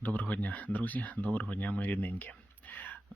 Доброго дня, друзі, доброго дня, мої рідненькі.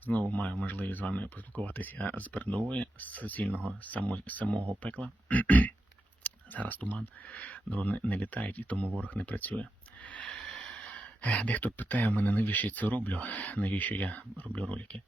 Знову маю можливість з вами поспілкуватися з передової, з суцільного само, самого пекла. Зараз туман, дрони не літають і тому ворог не працює. Е, Дехто питає мене, навіщо я це роблю, навіщо я роблю ролики.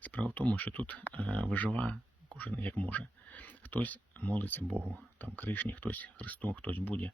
Справа в тому, що тут е, вижива кожен як може. Хтось молиться Богу, там Кришні, хтось Христу, хтось Буді.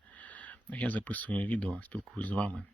Я записую відео, спілкуюсь з вами.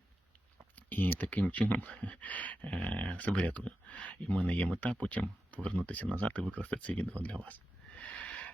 І таким чином е, себе рятую. І в мене є мета потім повернутися назад і викласти це відео для вас.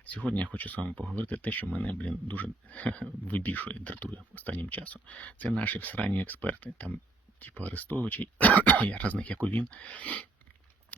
Сьогодні я хочу з вами поговорити те, що мене, блін, дуже вибішує, дратує останнім часом. Це наші всранні експерти, там, типу Арестовичі, я різних, як у він,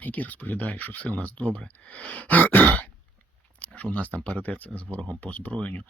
які розповідають, що все у нас добре, що у нас там паритет з ворогом по озброєнню,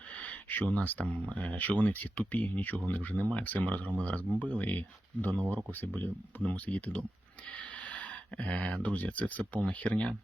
що у нас там, е, що вони всі тупі, нічого в них вже немає, все ми розгромили, розбомбили, і до нового року всі будемо сидіти вдома. Е, Друзі, це все повна херня.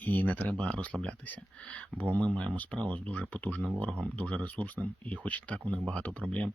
І не треба розслаблятися, бо ми маємо справу з дуже потужним ворогом, дуже ресурсним, і хоч так у них багато проблем,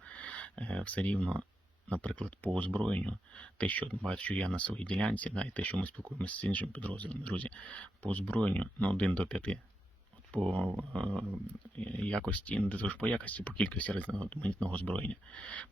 е, все рівно, наприклад, по озброєнню, те, що бачу я на своїй ділянці, да, і те, що ми спілкуємося з іншими підрозділами, друзі, по озброєнню ну, 1 до 5. По е, якості, не те ж по якості, по кількості різноманітного озброєння.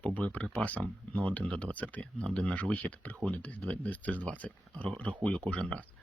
По боєприпасам ну, 1 до 20. На один наш вихід приходить десь десь 20. Рахую кожен раз.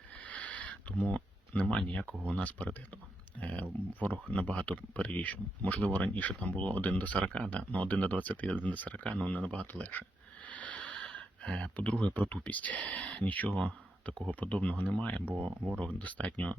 Тому немає ніякого у нас паритету. Е, Ворог набагато перевищує. Можливо, раніше там було 1 до 40, да? ну 1 до 20, 1 до 40, ну не набагато легше. Е, По-друге, про тупість. Нічого такого подобного немає, бо ворог достатньо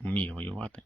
вміє воювати,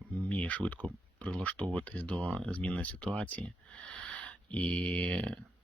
вміє швидко прилаштовуватись до змінної ситуації. І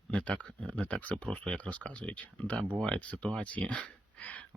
не так, не так все просто, як розказують. Да, бувають ситуації,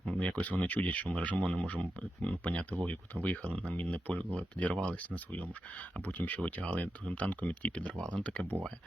Якось вони чудять, що ми режимо, не можемо ну, поняти логіку. Там виїхали на мінне поле, підірвалися на своєму ж, а потім ще витягали другим танком і ті підірвали. Ну таке буває.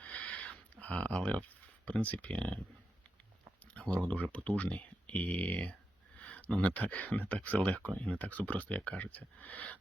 А, але в принципі ворог дуже потужний і ну, не так, не так все легко і не так все просто, як кажеться.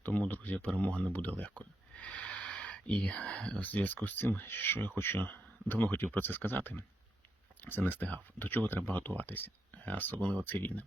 Тому, друзі, перемога не буде легкою. І в зв'язку з цим, що я хочу, давно хотів про це сказати, це не стигав. До чого треба готуватися, е, особливо цивільним.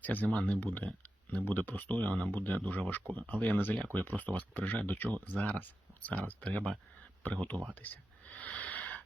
Ця зима не буде, не буде простою, вона буде дуже важкою. Але я не залякую, я просто вас попереджаю, до чого зараз, зараз треба приготуватися.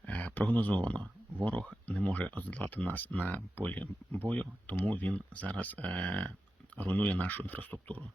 Е, Прогнозовано, ворог не може оздолати нас на полі бою, тому він зараз е, руйнує нашу інфраструктуру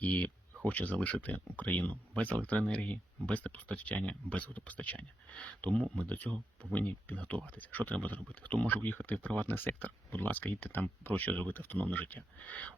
і хоче залишити Україну без електроенергії, без теплопостачання, без водопостачання. Тому ми до цього повинні підготуватися. Що треба зробити? Хто може уїхати в приватний сектор? Будь ласка, їдьте там проще зробити автономне життя.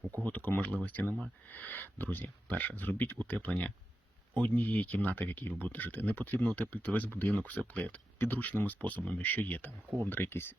У кого такої можливості немає, друзі, перше, зробіть утеплення однієї кімнати, в якій ви будете жити. Не потрібно утеплити весь будинок, все плет. Підручними способами, що є там, ковдри якісь,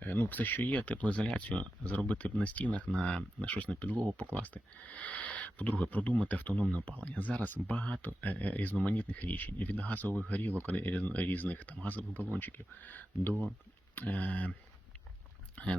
е, ну все, що є, теплоізоляцію зробити на стінах, на, на щось на підлогу покласти. По-друге, продумати автономне опалення. Зараз багато е, е, різноманітних рішень від газових горілок різних, там газових балончиків до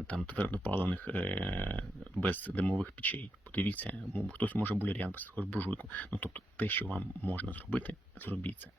там твердопаливних е, бездимових печей. Подивіться, хтось може буляріан, хоч буржуйку. Ну тобто те, що вам можна зробити, зробіть це.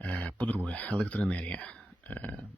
Е, По-друге, електроенергія. Е,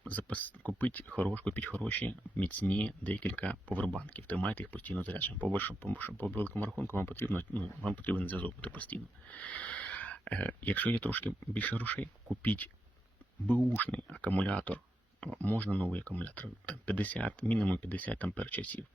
купіть хорош, купіть хороші, міцні декілька повербанків. Тримайте їх постійно зарядженими. По, по, по великому рахунку вам потрібно, ну, вам потрібен зв'язок бути постійно. Е, Якщо є трошки більше грошей, купіть беушний акумулятор. Можна новий акумулятор, там 50, мінімум 50 ампер часів.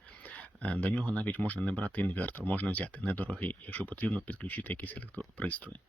До нього навіть можна не брати інвертор, можна взяти недорогий, якщо потрібно підключити якісь електропристрої.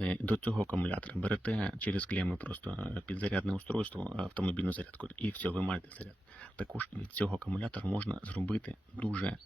Е, До цього акумулятора берете через клеми просто е, підзарядне устройство, е, автомобільну зарядку, і все, ви маєте заряд. Також від цього акумулятора можна зробити дуже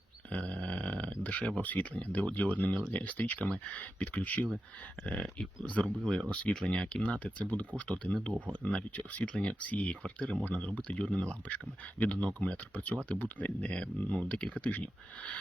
дешеве освітлення. Діодними стрічками підключили е, і зробили освітлення кімнати. Це буде коштувати недовго. Навіть освітлення всієї квартири можна зробити діодними лампочками. Від одного акумулятора працювати буде е, ну, декілька тижнів,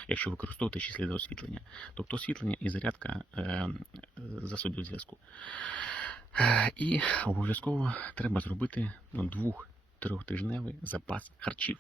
якщо використовувати ще сліди освітлення. Тобто освітлення і зарядка е, засобів зв'язку. Е, І обов'язково треба зробити ну, двох-трьохтижневий запас харчів.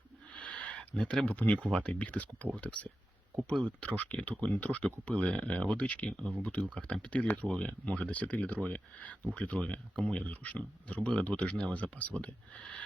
Не треба панікувати, бігти скуповувати все. Купили трошки, не трошки купили е, водички в бутилках, там 5-літрові, може 10-літрові, 2-літрові, кому як зручно. Зробили двотижневий запас води.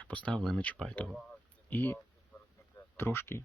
Поставили, не чіпайте його. І трошки.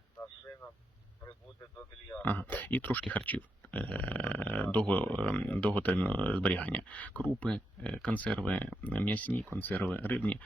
Ага. І трошки харчів е, довго, е, довготермінового зберігання. Крупи, е, консерви, м'ясні консерви, рибні.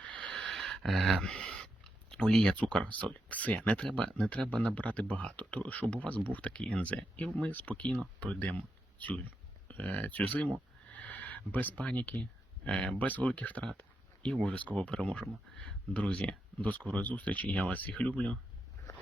Олія, цукор, соль. Все, не треба, не треба набрати багато, то, щоб у вас був такий НЗ. І ми спокійно пройдемо цю, е, цю зиму без паніки, е, без великих втрат і обов'язково переможемо. Друзі, до скорої зустрічі. Я вас всіх люблю.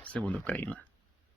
Все буде Україна.